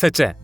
셋째,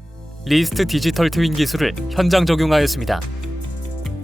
리스트 디지털 트윈 기술을 현장 적용하였습니다.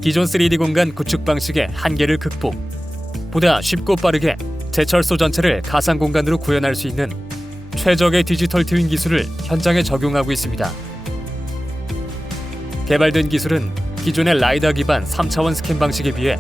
기존 3D 공간 구축 방식의 한계를 극복. 보다 쉽고 빠르게 제철소 전체를 가상 공간으로 구현할 수 있는 최적의 디지털 트윈 기술을 현장에 적용하고 있습니다. 개발된 기술은 기존의 라이다 기반 3차원 스캔 방식에 비해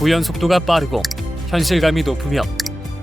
구현 속도가 빠르고 현실감이 높으며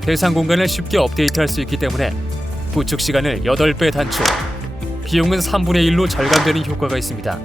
대상 공간을 쉽게 업데이트할 수 있기 때문에 구축 시간을 8배 단축, 비용은 3분의 1로 절감되는 효과가 있습니다.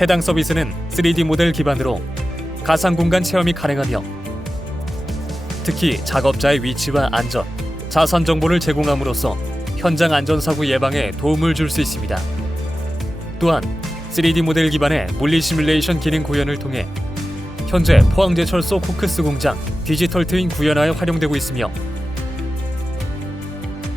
해당 서비스는 3D 모델 기반으로 가상 공간 체험이 가능하며 특히 작업자의 위치와 안전, 자선 정보를 제공함으로써 현장 안전사고 예방에 도움을 줄 수 있습니다. 또한 3D 모델 기반의 물리 시뮬레이션 기능 구현을 통해 현재 포항제철소 코크스 공장 디지털 트윈 구현화에 활용되고 있으며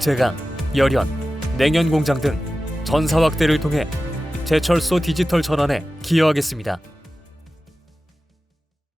제강, 열연, 냉연 공장 등 전사 확대를 통해 제철소 디지털 전환에 기여하겠습니다.